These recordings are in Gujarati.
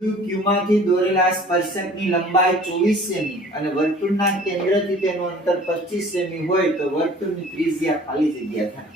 Q માંથી દોરેલા સ્પર્શકની લંબાઈ 24 સેમી અને વર્તુળના કેન્દ્રથી તેનું અંતર 25 સેમી હોય તો વર્તુળની ત્રિજ્યા ખાલી જગ્યા થાય.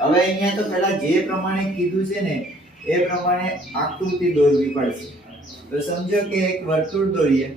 હવે અહીંયા તો પહેલા જે પ્રમાણે કીધું છે ને, એ પ્રમાણે આકૃતિ દોરવી પડશે. તો સમજો કે એક વર્તુળ દોરીએ.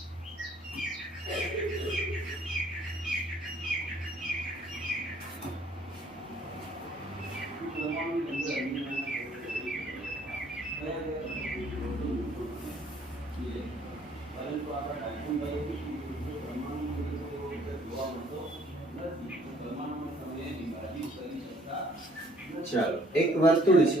ચાલો. એક વર્તુળ છે.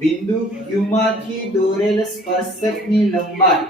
બિંદુ Q માંથી દોરેલ સ્પર્શકની લંબાઈ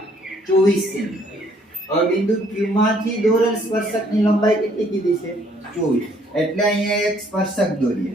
24 સેમી. હવે બિંદુ Q માંથી દોરેલ સ્પર્શકની લંબાઈ કેટલી કીધી છે? 24 એટલે અહીંયા એક સ્પર્શક દોરીએ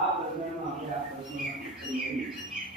આ પ્રકરણમાં આપણે આ પ્રશ્નોના ઉત્તર મેળવી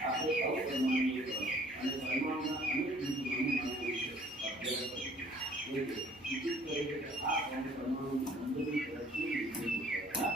આપણે અપરિમાણીય પદ અને પરિમાણના અનેક બિંદુઓનું માનવું વિશે અભ્યાસ કરીશું. એટલે સૂચિત કરે છે કે આ ત્રણ પરમાણુની અંદરની દ્રષ્ટિએ બિંદુ કહેવાતા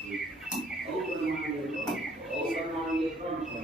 હોય છે. અપરિમાણીય પદ, અપરિમાણીય ત્રણ કણો,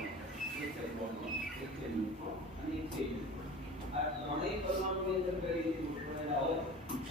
એક છે પ્રોટોન, એક છે ન્યુટ્રોન અને ઇલેક્ટ્રોન. આ ત્રણેય પરમાણુની અંદર કઈ રીતે ગોઠવાયેલા હોય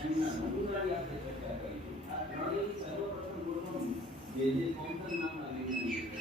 એમના નમૂનાની આપણે ચર્ચા કરીશું. આ ત્રણેય સર્વપ્રથમ ગોઠવણી જે જે થોમ્પસન નામના વૈજ્ઞાનિકે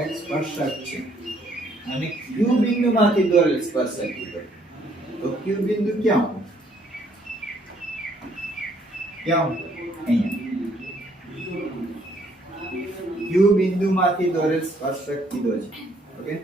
એક સ્પર્શક છે. અને Q બિંદુમાંથી દોરેલ સ્પર્શક કીધો તો Q બિંદુ ક્યાં હોય? ક્યાં હોય અહીંયા Q બિંદુમાંથી દોરેલ સ્પર્શક કીધો છે. ઓકે.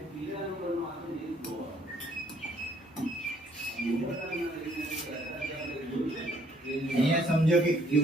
અહીંયા સમજો કે Q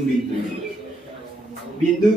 બિંદુ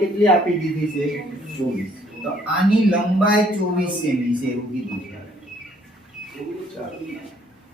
કેટલી આપી દીધી છે? 24 તો આની લંબાઈ 24 સેમી છે એવું કીધું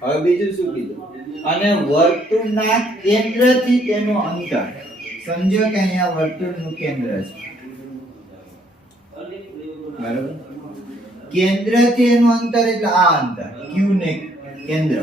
હવે બીજું શું કીધું? અને વર્તુળના કેન્દ્રથી તેનો અંતર. સમજો કે અહીંયા વર્તુળનું કેન્દ્ર છે. બરાબર? કેન્દ્રથી એનું અંતર એટલે આ અંતર ક્યુ ને કેન્દ્ર.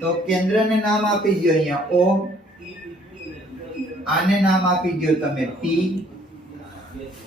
તો કેન્દ્રને નામ આપી દો અહીંયા ઓ આને નામ આપી દો તમે પી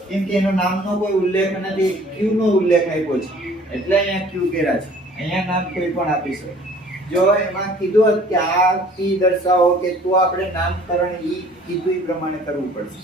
કેમ કે એનો નામનો કોઈ ઉલ્લેખ નથી ક્યુ નો ઉલ્લેખ આપ્યો છે. એટલે અહીંયા ક્યુ કેરા છે. અહીંયા નામ કોઈ પણ આપી શકે. જો એમાં કીધું કે આ P દર્શાવો કે તો આપણે નામકરણ ઈ કીધું એ પ્રમાણે કરવું પડશે.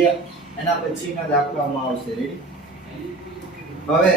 એ એના પછીના દાખલામાં આવશે. હવે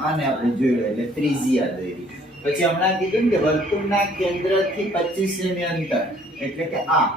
આને આપણે જોયું એટલે ત્રીજી આ દોરી પછી હમણાં કીધું કે વર્તુળના કેન્દ્રથી 25 સેમી અંતર, એટલે કે આ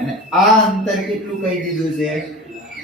અને આ અંતર કેટલું કહી દીધું છે?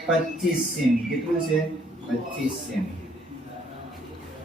25 સેમી. કેટલું છે? 25 સેમી.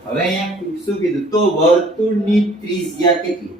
હવે અહીંયા શું કીધું? તો વર્તુળની ત્રિજ્યા કેટલી?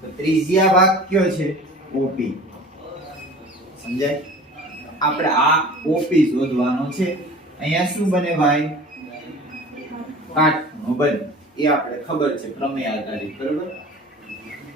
તો ત્રિજ્યા ભાગ કયો છે? ઓપી સમજાય? આપણે આ ઓપી શોધવાનો છે. અહીંયા શું બને ભાઈ? કાટનો બને. એ આપણે ખબર છે. પ્રમેય આધારિત, બરોબર?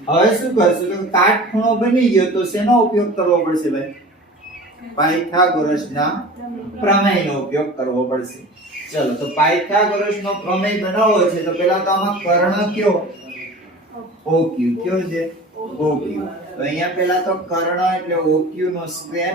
હવે શું કરશું? તો કાટખૂણો બની ગયો તો શેનો ઉપયોગ કરવો પડશે ભાઈ? પાયથાગોરસના પ્રમેયનો ઉપયોગ કરવો પડશે. ચલો, તો પાયથાગોરસનો પ્રમેય બનાવવો છે, તો પહેલા તો આમાં કર્ણ કયો? OQ કયો છે? OQ તો અહીંયા પહેલા તો કર્ણ એટલે OQ નો સ્ક્વેર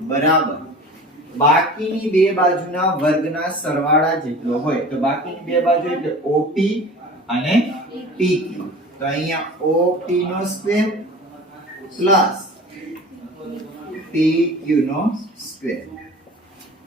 બરાબર. બાકીની બે બાજુના વર્ગના સરવાળા જેટલો હોય, તો બાકીની બે બાજુ એટલે OP અને PQ તો અહીંયા OP નો સ્ક્વેર પ્લસ PQ નો સ્ક્વેર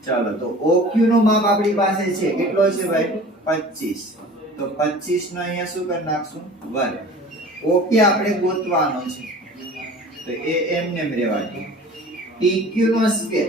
ચાલો, તો OQ નું માપ આપણી પાસે છે. કેટલો છે ભાઈ? 25 તો 25 નો અહીંયા શું કરી નાખશું? વર્ગ ઓકે આપણે ગોતવાનો છે. તો એ એમ રહેવા દો PQ નો સ્ક્વેર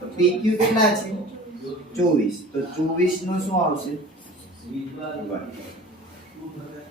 તો PQ કેટલા છે? 24 તો 24 નો શું આવશે?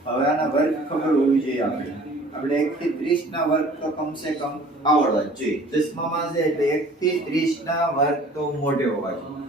હવે આના વર્ગ ખબર હોવી જોઈએ આપણે. આપણે 1 થી 30 ના વર્ગ તો કમસે કમ આવડવા જોઈએ. દસમામાં છે એટલે 1 થી 30 ના વર્ગ તો મોઢે હોવા જોઈએ.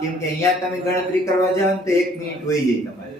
કેમ કે અહીંયા તમે ગણતરી કરવા જાવ તો 1 મિનિટ હોય જાય તમારે.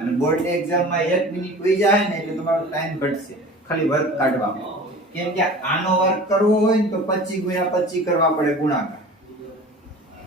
અને બોર્ડની એક્ઝામમાં 1 મિનિટ વહી જાય ને એટલે તમારો ટાઈમ ઘટશે. ખાલી વર્ગ કાઢવામાં. કેમ કે આનો વર્ગ કરવો હોય ને તો 25 ગુણ્યા 25 કરવા પડે ગુણાકાર.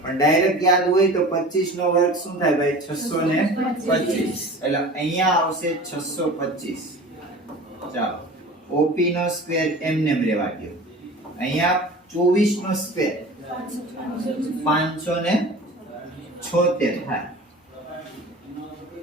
પણ ડાયરેક્ટ યાદ હોય તો 25 નો વર્ગ શું થાય ભાઈ? 625 એટલે અહીંયા આવશે 625 ચાલો. OP નો સ્ક્વેર એમ રહેવા દો. અહીંયા 24 નો સ્ક્વેર 576 થાય.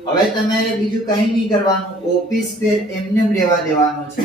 હવે તમારે બીજું કંઈ નહીં કરવાનું. ઓપી સ્ક્વેર એમને એમ રહેવા દેવાનો છે.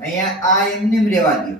અહીંયા આ એમને એમ રહેવા દો.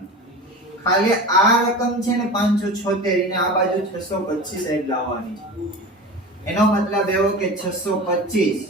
ખાલી આ રકમ છે ને 576 ને આ બાજુ 625 સાઈડ લાવવાની છે. એનો મતલબ એવો કે 625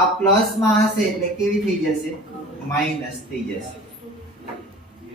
આ પ્લસમાં હશે એટલે કેવી થઈ જશે? માઇનસ થઈ જશે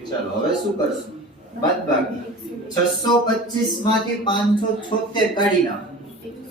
ચલો હવે શું કરશું? બાદબાકી. 625 માંથી 576 કાઢી નાખો.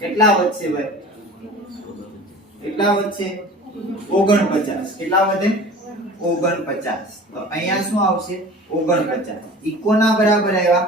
કેટલા વધશે ભાઈ? કેટલા વધશે? 49 કેટલા વધે? 49 તો અહીંયા શું આવશે? 49 ઇકોના બરાબર આવ્યા.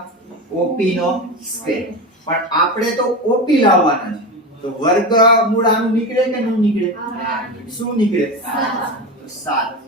ઓપી નો સ્ક્વેર પણ આપણે તો ઓપી લાવવાના છે. તો વર્ગમૂળ આનું નીકળે કે નું નીકળે? શું નીકળે? 7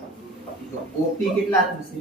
તો ઓપી કેટલા થશે?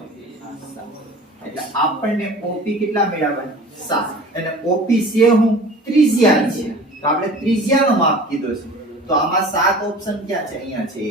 એટલે આપણને ઓપી કેટલા મેળવવા? 7 એટલે ઓપી છે હું ત્રિજ્યા છે. તો આપણે ત્રિજ્યાનો માપ કીધો છે. તો આમાં સાત ઓપ્શન ક્યાં છે? અહીંયા છે.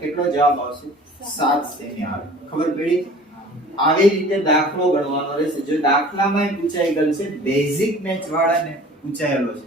કેટલો જવાબ આવશે? 7 છે આવે ખબર પડી? આવી રીતે દાખલો ગણવાનો રહેશે. જો દાખલામાં પૂછાઈ ગયેલ છે, બેઝિક મેચ વાળાને પૂછાયેલો છે.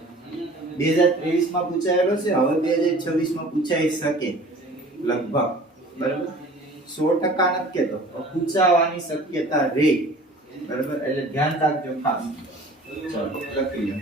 2023 માં પૂછાયેલો છે. હવે 2026 માં પૂછાઈ શકે. લગભગ. બરાબર? 100% નથી કેતો પૂછાવાની શક્યતા રે બરાબર? એટલે ધ્યાન રાખજો ખાસ. ચલો, લખી લો.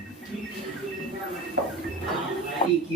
PQ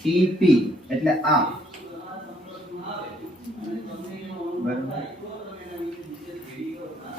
TP એટલે આ. બરાબર?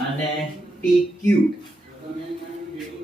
અને TQ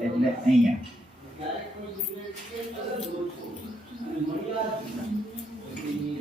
એટલે અહીંયા.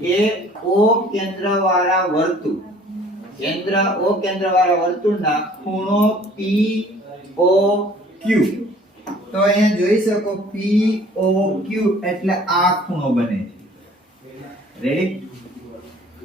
એ ઓ કેન્દ્રવાળા વર્તુળ, કેન્દ્ર ઓ કેન્દ્રવાળા વર્તુળના ખૂણો પી ઓ ક્યુ તો અહીંયા જોઈ શકો પી ઓ ક્યુ એટલે આ ખૂણો બને છે. રેડી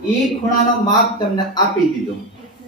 ઈ ખૂણાનો માપ તમને આપી દીધો.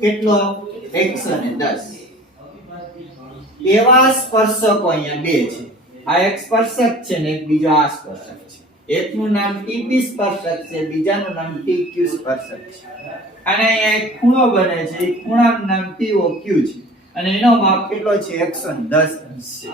કેટલો? 110 એવા સ્પર્શકો અહીંયા બે છે. આ એક સ્પર્શક છે ને એક બીજો આ સ્પર્શક છે. એકનું નામ TP સ્પર્શક છે, બીજાનું નામ TQ સ્પર્શક છે. અને અહીંયા ખૂણો બને છે, એ ખૂણાનું નામ POQ છે. અને એનો માપ કેટલો છે? 110 અંશ છે.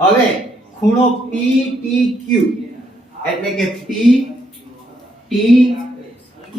હવે ખૂણો PTQ એટલે કે P T Q,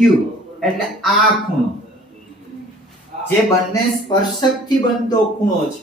એટલે આ ખૂણો. જે બંને સ્પર્શકથી બનતો ખૂણો છે,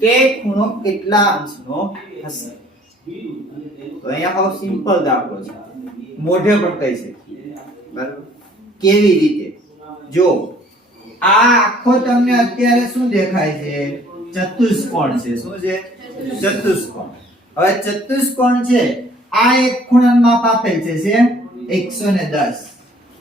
તે ખૂણો કેટલા અંશનો હશે? તો અહીંયા હાવ સિમ્પલ દાખલો છે. મોઢે કહી શકીએ બરાબર? કેવી રીતે? જો, આ આખો તમને અત્યારે શું દેખાય છે? ચતુષ્કોણ છે. શું છે? ચતુષ્કોણ. હવે ચતુષ્કોણ છે, આ એક ખૂણાનું માપ આપેલ છે છે? 110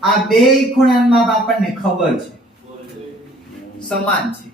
આ બે ખૂણાનું માપ આપણને ખબર છે. સમાન છે.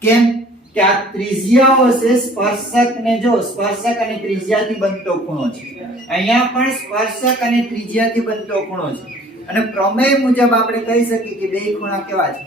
કેમ? કે આ ત્રિજ્યાઓ છે સ્પર્શક ને જો, સ્પર્શક અને ત્રિજ્યાથી બનતો ખૂણો છે. અહીંયા પણ સ્પર્શક અને ત્રિજ્યાથી બનતો ખૂણો છે. અને પ્રમેય મુજબ આપણે કહી શકીએ કે બે ખૂણા કેવા છે?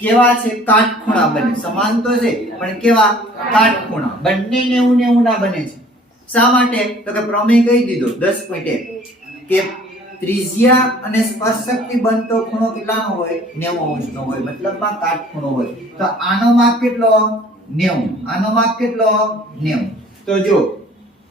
કેવા છે? કાટખૂણા બને. સમાન તો છે, પણ કેવા? કાટખૂણા બંને નેવું નેવું ના બને છે. શા માટે? તો કે પ્રમેય કહી દીધો 10.1 કે ત્રિજ્યા અને સ્પર્શકથી બનતો ખૂણો કેટલાનો હોય? 90 અંશનો હોય. મતલબમાં કાટખૂણો હોય. તો આનો માપ કેટલો? 90 આનો માપ કેટલો? 90 તો જો,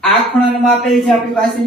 આ ખૂણાનો માપ એ છે આપણી પાસે?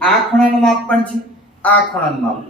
આ ખૂણાનો માપ પણ છે? આ ખૂણાનો માપ.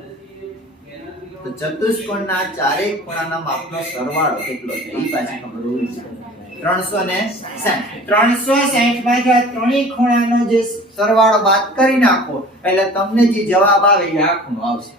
તો ચતુષ્કોણના ચારેય ખૂણાના માપનો સરવાળો કેટલો છે? એ પાછી ખબર હોવી જોઈએ. 360 360 માંથી આ ત્રણેય ખૂણાનો જે સરવાળો બાદ કરી નાખો, એટલે તમને જે જવાબ આવે એ આ ખૂણો આવશે.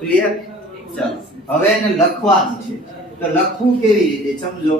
ક્લિયર ચાલો. હવે એને લખવાનું છે. તો લખવું કેવી રીતે? સમજો.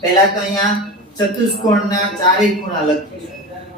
પહેલા તો અહીંયા ચતુષ્કોણના ચારેય ખૂણા લખીએ.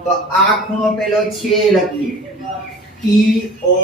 તો આ ખૂણો પેલો છે લખીએ. ટી ઓ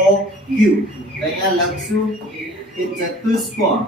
યુ અહીંયા લખશું કે ચતુષ્કોણ.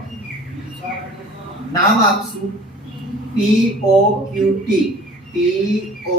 નામ આપશું. P O Q T P O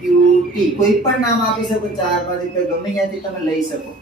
Q T કોઈ પણ નામ આપી શકો, ચાર પાંચ રૂપિયા ગમે ત્યાંથી તમે લઈ શકો.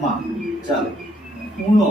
માં ચાલો. ખૂણો.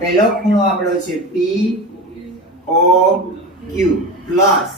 પહેલો ખૂણો આપણો છે પી ઓ ક્યુ પ્લસ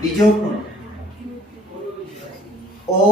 બીજો ખૂણો. ઓ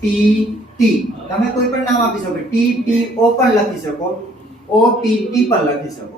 પી ટી તમે કોઈ પણ નામ આપી શકો ટી પી ઓ પણ લખી શકો ઓ પી ટી પણ લખી શકો.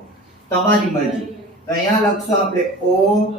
તમારી મરજી. અહીંયા લખશું આપણે ઓ.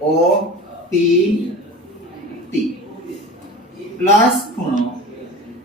ઓ પી ટી. પ્લસ ખૂણો,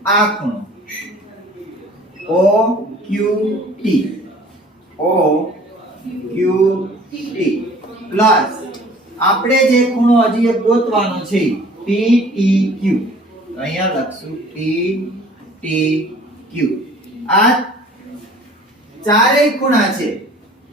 આ ખૂણો. O, Q, T. O, Q, T. Plus આપણે જે ખૂણો હજી એક ગોતવાનો છે પી ટી, ક્યુ. અહીંયા લખશું પી ટી, ક્યુ. આ ચારેય ખૂણા છે.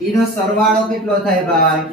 એનો સરવાળો કેટલો થાય ભાઈ?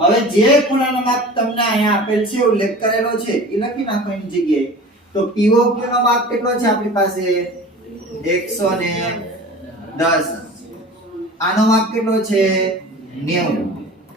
હવે જે ખૂણાનો માપ તમને અહીંયા આપેલ છે, ઉલ્લેખ કરેલો છે, એ લખી નાખો એની જગ્યાએ. તો POQ નો માપ કેટલો છે આપણી પાસે? 110 આનો માપ કેટલો છે? 90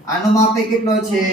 આનો માપ કેટલો છે?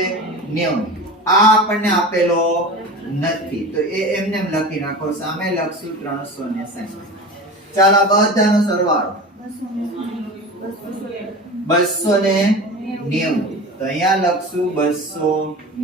90 આ આપણને આપેલો નથી. તો એ એમને એમ લખી નાખો. સામે લખશું 360 ચાલો બધાનો સરવાળો. બસો ને નેવું. તો અહીંયા લખશું બસો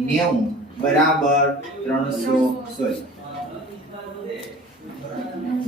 નેવું બરાબર ત્રણસો સોરી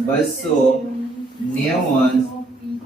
બસો નેવું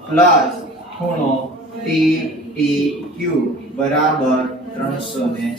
પ્લસ ખૂણો ટી ટી ક્યુ બરાબર ત્રણસો ને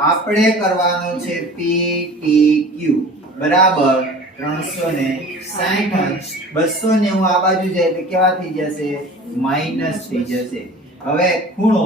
આપણે કરવાનો છે પી ટી ક્યુ બરાબર ત્રણસો ને સાઠ બસો નેવું આ બાજુ જાય એટલે કેવા થઈ જશે? માઇનસ થઈ જશે. હવે ખૂણો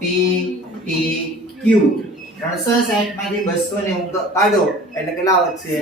પી ટી ક્યુ ત્રણસો સાઠમાંથી બસો નેવું કાઢો એટલે કેટલા વધશે?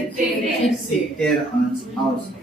સિત્તેર અંશ આવશે.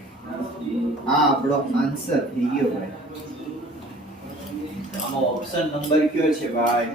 આ આપણો આન્સર થઈ ગયો ભાઈ. આમાં ઓપ્શન નંબર કયો છે ભાઈ?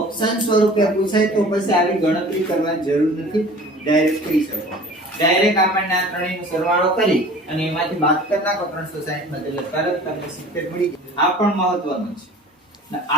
ઓપ્શન સ્વરૂપે પૂછાય તો પછી આવી ગણતરી કરવાની જરૂર નથી. ડાયરેક્ટ કરી શકો. ડાયરેક્ટ આપણને આ ત્રણેયનો સરવાળો કરી અને એમાંથી બાદ કરી નાખો 360 માંથી એટલે તરત તમને 70 મળી આ પણ મહત્વનું છે.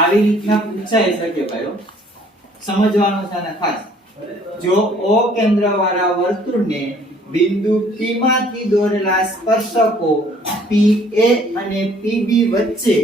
આવી રીતના પૂછાઈ શકે ભાઈઓ. સમજવાનું છે અને ખાસ. જો ઓ કેન્દ્ર વાળા વર્તુળને બિંદુ P માંથી દોરેલા સ્પર્શકો PA અને PB વચ્ચે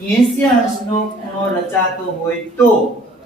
80 અંશનો ખૂણો રચાતો હોય તો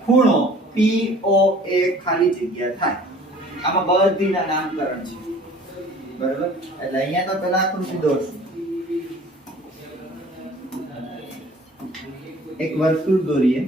ખૂણો POA ખાલી જગ્યા થાય. આમાં બધીના નામકરણ છે. બરાબર? એટલે અહીંયા તો પેલા આકૃતિ દોરશું એક વર્તુળ દોરીએ.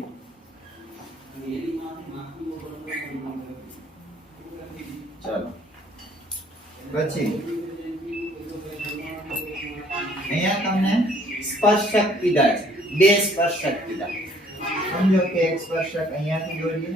ચાલો. પછી અહીંયા તમને સ્પર્શક કીધા છે. બે સ્પર્શક કીધા સમજો કે એક સ્પર્શક અહીંયાથી દોરીએ.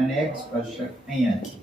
અને એક સ્પર્શક અહીંયાથી.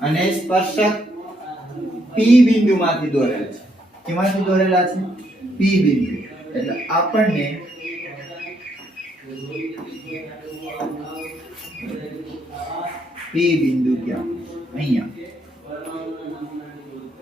અને સ્પર્શક P બિંદુમાંથી દોરેલા છે. કેમાંથી દોરેલા છે? પી બિંદુ. એટલે આપણને પી બિંદુ ક્યાં? અહીંયા.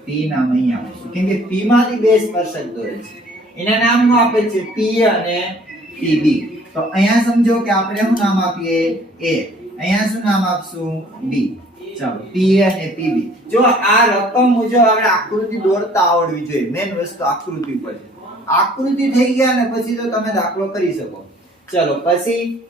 પી નામ અહીંયા. કેમ કે પી માંથી બે સ્પર્શક દોરે છે. એના નામ નામો આપે છે પી અને પીબી તો અહીંયા સમજો કે આપણે શું નામ આપીએ? એ અહીંયા શું નામ આપશું? બી ચાલો પી અને પીબી જો આ રકમ મુજબ આપણે આકૃતિ દોરતા આવડવી જોઈએ. મેન વસ્તુ આકૃતિ ઉપર છે. આકૃતિ થઈ ગયા ને પછી તો તમે દાખલો કરી શકો. ચલો, પછી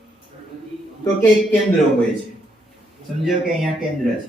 તો કે કેન્દ્ર હોય છે. સમજો કે અહીંયા કેન્દ્ર છે.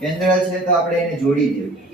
કેન્દ્ર છે તો આપણે એને જોડી દેવું.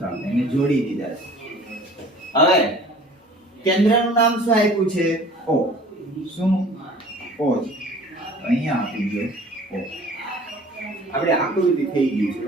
ચાલો એને જોડી દીધા છે. હવે, કેન્દ્રનું નામ શું આપ્યું છે? ઓ. શું? ઓ અહીંયા આપી દો. ઓ. આપણે આકૃતિ થઈ ગઈ છે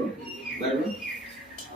બરાબર?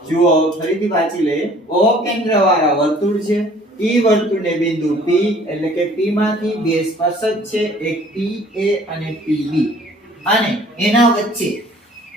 જુઓ, ફરીથી વાંચી લઈએ. ઓ કેન્દ્ર વાળા વર્તુળ છે. ઈ વર્તુળને બિંદુ P એટલે કે P માંથી બે સ્પર્શક છે. એક PA અને PB અને એના વચ્ચે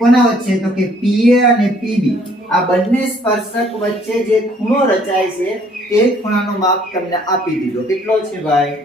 કોના વચ્ચે તો કે પીએ અને પીબી. આ બંને સ્પર્શક વચ્ચે જે ખૂણો રચાય છે, તે ખૂણાનો માપ તમને આપી દીધો. કેટલો છે ભાઈ?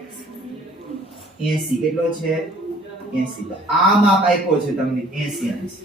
80 કેટલો છે? 80 તો આ માપ આપ્યો છે તમને 80 અંશ.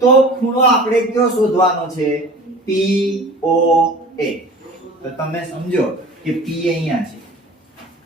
તો ખૂણો આપણે કયો શોધવાનો છે? પી ઓ એ. તો તમે સમજો કે પી અહીંયા છે,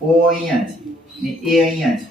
ઓ અહીંયા છે ને એ અહીંયા છે.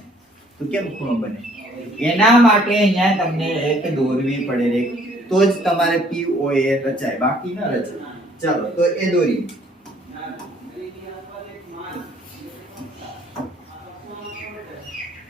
તો કેમ ખૂણો બને? એના માટે અહીંયા તમને એક દોરવી પડે એક તો જ તમારે O એ રચાય. બાકી ન રચાય. ચાલો, તો એ દોરી.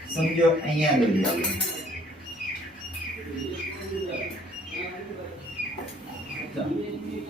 સમજો? અહીંયા દોરી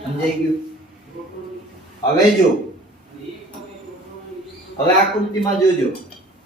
સમજાઈ ગયું? હવે જો. હવે આકૃતિમાં જોજો.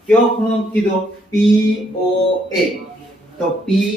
કયો ખૂણો કીધો પી ઓ એ તો પી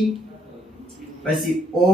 પછી ઓ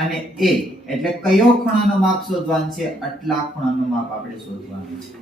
અને એ એટલે કયો ખૂણાનો માપ શોધવાનું છે? આટલા ખૂણાનો માપ આપણે શોધવાનું છે.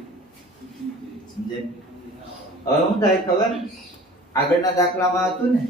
સમજે હવે શું થાય ખબર? આગળના દાખલામાં હતું ને,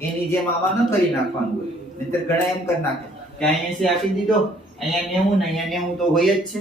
એની જેમ આમાં કરી નાખવાનું હોય. નહીંતર ઘણા એમ કરી નાખે. કે અહીંયા છે આપી દીધો, અહીંયા નેવું ને અહીંયા નેવું તો હોય જ છે.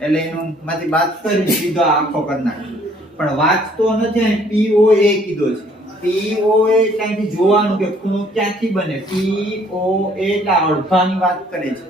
એટલે એનું માંથી બાદ કરી સીધો આખો કરી નાખે પણ વાંચતો નથી અહીં પી ઓ એ કીધો છે. પી ઓ એ ત્યાંથી જોવાનું કે ખૂણો ક્યાંથી બને? પી ઓ એ અડધાની વાત કરે છે.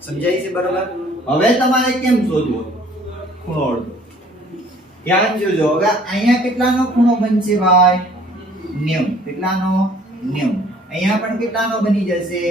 સમજાય છે બરાબર? હવે તમારે કેમ શોધવો ખૂણો અડધો. ધ્યાન જોજો. હવે અહીંયા કેટલાનો ખૂણો બનશે ભાઈ? 90 કેટલાનો? 90 અહીંયા પણ કેટલાનો બની જશે?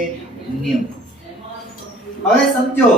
90 હવે સમજો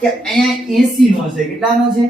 કે અહીંયા 80 નો છે. કેટલાનો છે?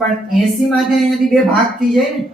પણ 80 માંથી અહીંયાથી બે ભાગ થઈ જાય ને,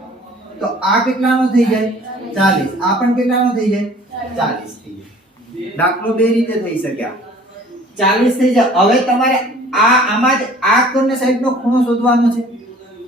તો આ કેટલાનો થઈ જાય? 40 આ પણ કેટલાનો થઈ જાય? 40 થઈ જાય. દાખલો બે રીતે થઈ શક્યા. 40 થઈ જાય. હવે તમારે આ, આમાં જ આ કોર્નર સાઈડનો ખૂણો શોધવાનો છે.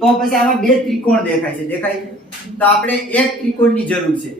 તો પછી આમાં બે ત્રિકોણ દેખાય છે. દેખાય છે? તો આપણે એક ત્રિકોણની જરૂર છે.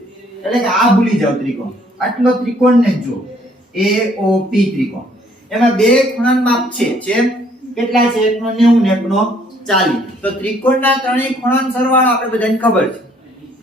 એટલે કે આ ભૂલી જાવ ત્રિકોણ. આટલો ત્રિકોણને જો ઓ પી ત્રિકોણ. એમાં બે ખૂણાનું માપ છે. છે કેટલા છે? એકનો 90 ને એકનો 40 તો ત્રિકોણના ત્રણેય ખૂણાનો સરવાળો આપણે બધાને ખબર છે.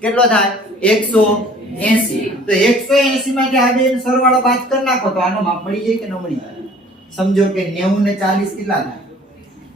કેટલો થાય? 180 તો 180 માંથી આ બે સરવાળો બાદ કરી નાખો તો આનો માપ મળી જાય કે ન મળી જાય? સમજો કે 90 ને 40 કેટલા થાય?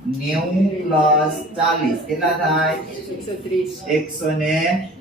90 પ્લસ 40 કેટલા થાય? એકસો એકસો ને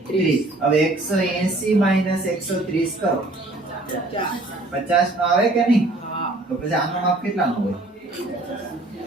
ત્રીસ. હવે એકસો એસી માઇનસ એકસો ત્રીસ કરો. પચાસ. નો આવે કે નહીં? હા. તો પછી આનો માપ કેટલાનો હોય?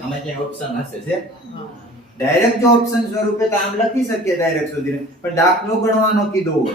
આમાં ક્યાંય ઓપ્શન હશે, છે? ડાયરેક્ટ જો ઓપ્શન સ્વરૂપે તો આમ લખી શકીએ ડાયરેક્ટ સુધી પણ દાખલો ગણવાનો કીધો હોય,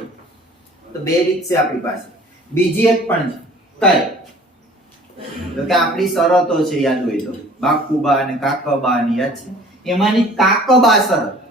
તો બે રીત છે આપણી પાસે. બીજી એક પણ છે, કઈ? તો કે આપણી શરતો છે, યાદ હોય તો. બાકુબા અને કાકબા ની યાદ છે? એમાંની કાકબા શરત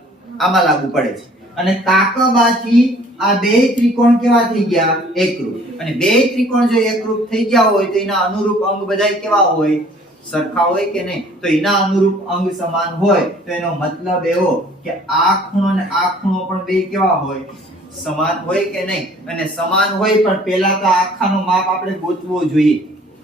આમાં લાગુ પડે છે. અને કાકબા થી આ બે ત્રિકોણ કેવા થઈ ગયા? એકરૂપ. અને બે ત્રિકોણ જો એકરૂપ થઈ ગયા હોય, તો એના અનુરૂપ અંગ બધા કેવા હોય? સરખા હોય કે નહીં? તો એના અનુરૂપ અંગ સમાન હોય તો એનો મતલબ એવો કે આ ખૂણો અને આ ખૂણો પણ બે કેવા હોય? સમાન હોય કે નહીં? અને સમાન હોય પણ પહેલા તો આખાનો માપ આપણે ગોતવો જોઈએ.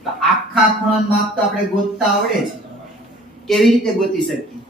તો આખા ખૂણાનું માપ તો આપણે ગોતતા આવડે છે કેવી રીતે ગોતી શકીએ?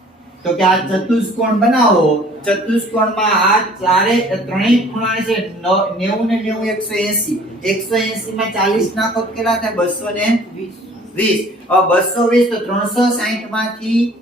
તો કે આ ચતુષ્કોણ બનાવો. ચતુષ્કોણમાં આ ચારે ત્રણેય ખૂણા છે, ન- 90 ને 90 180 180 માં 40 નાખો કેટલા થાય? 220 હવે 220 તો 360 માંથી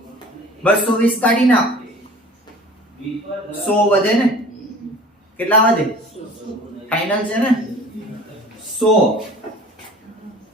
220 કાઢી નાખો. સો વધે ને? કેટલા વધે? ફાઈનલ છે ને? સો.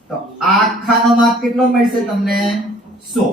તો આખાનો માપ કેટલો મળશે તમને? સો.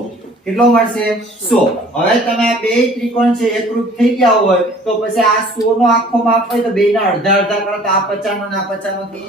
કેટલો મળશે? સો. હવે તમે આ બે ત્રિકોણ છે એકરૂપ થઈ ગયા હોય, તો પછી આ સો નો આખો માપ હોય તો બે ના અડધા અડધા કરો તો આ 50 નો આ 50 નો કે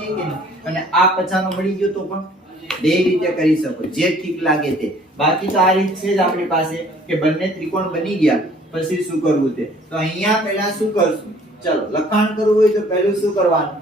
અને આ 50 નો મળી ગયો તો પણ બે રીતે કરી શકો, જે ઠીક લાગે તે. બાકી તો આ રીત છે જ આપણી પાસે, કે બંને ત્રિકોણ બની ગયા, પછી શું કરવું તે? તો અહીંયા પહેલા શું કરશું? ચલો, લખાણ કરવું હોય તો પહેલું શું કરવાનું?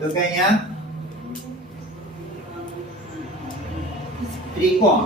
તો કે અહીંયા ત્રિકોણ.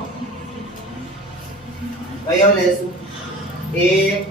કયો લેશું? એ,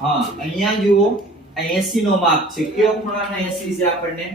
હા, અહીંયા જુઓ એસી 80 નો માપ છે. કયો ખૂણાનો 80 છે આપણને?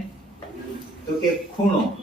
તો કે ખૂણો.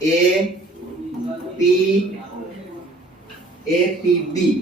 એ પી એ પી બી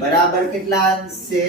બરાબર કેટલા અંશ છે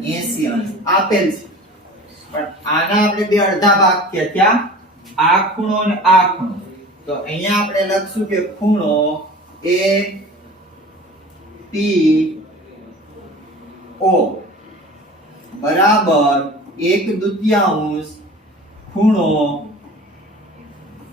80 અંશ આપેલ છે. પણ આના આપણે બે અડધા ભાગ થયા ક્યાં આ ખૂણો અને આ ખૂણો. તો અહીંયા આપણે લખશું કે ખૂણો એ પી ઓ બરાબર એક દુત્યાંશ ખૂણો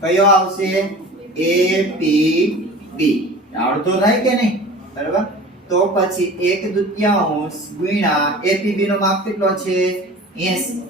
કયો આવશે? એ પી બી અડધો થાય કે નહીં? બરાબર? તો પછી એક દુત્યાંશ ગુણ્યા એપીબી નો માપ કેટલો છે? 80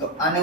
તો આને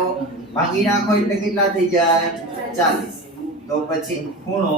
ભાગી નાખો એટલે કેટલા થઈ જાય? 40 તો પછી ખૂણો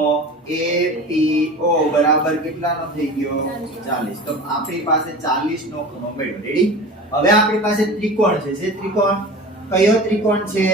એપીઓ બરાબર કેટલાનો થઈ ગયો? 40 તો આપણી પાસે 40 નો ખૂણો મળ્યો. રેડી હવે આપણી પાસે ત્રિકોણ છે. જે ત્રિકોણ? કયો ત્રિકોણ છે?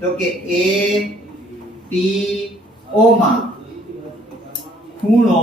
તો કે એ પી ઓ માં ખૂણો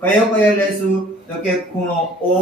કયો કયો લેશું? તો કે ખૂણો ઓ,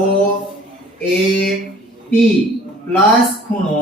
એ, પી, પ્લસ ખૂણો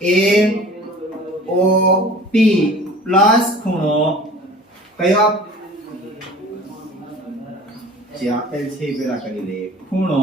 એ, ઓ, પી, પ્લસ ખૂણો કયો? જે આપેલ છે પેલા કરી લઈએ ખૂણો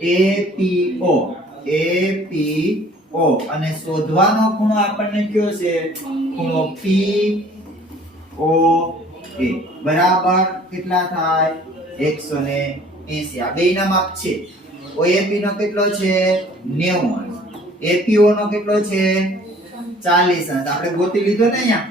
એ, પી, ઓ. એ, પી, ઓ. અને શોધવાનો ખૂણો આપણને કયો છે? ખૂણો પી ઓ એ બરાબર. કેટલા થાય? 180 આ બેયના માપ છે. OAP નો કેટલો છે? 90 અંશ APO નો કેટલો છે? 40 અંશ આપણે ગોતી લીધો ને અહીંયા.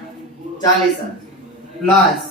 40 અંશ પ્લસ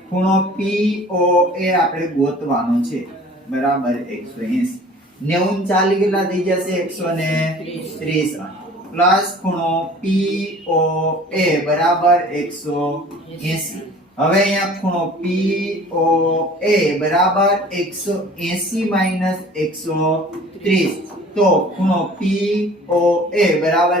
ખૂણો POA આપણે ગોતવાનો છે. બરાબર. 180 90 40 કેટલા થઈ જશે? 130 અંશ પ્લસ ખૂણો POA બરાબર 180 હવે અહીંયા ખૂણો POA બરાબર 180 માઇનસ 130 તો ખૂણો POA બરાબર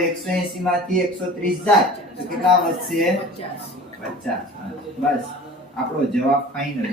180 માંથી 130 જાય. તો કેટલા વધશે? 50 બસ. આપણો જવાબ ફાઇનલ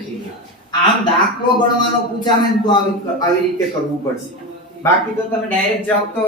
આમ દાખલો ગણવાનો પૂછાવે તો આવી આવી રીતે કરવું પડશે. બાકી તો તમે ડાયરેક્ટ જાઓ તો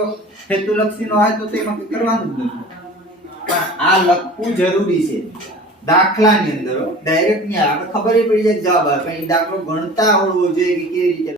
હેતુલક્ષીનો હોય તો તેમાં કંઈ કરવાનું જ નથી. પણ આ લખવું જરૂરી છે. દાખલાની અંદર ડાયરેક્ટ નહીં આવે. ખબર ય પડી જાય જવાબ આવે. પણ એ દાખલો ગણતા આવડવો જોઈએ કે કેવી રીતે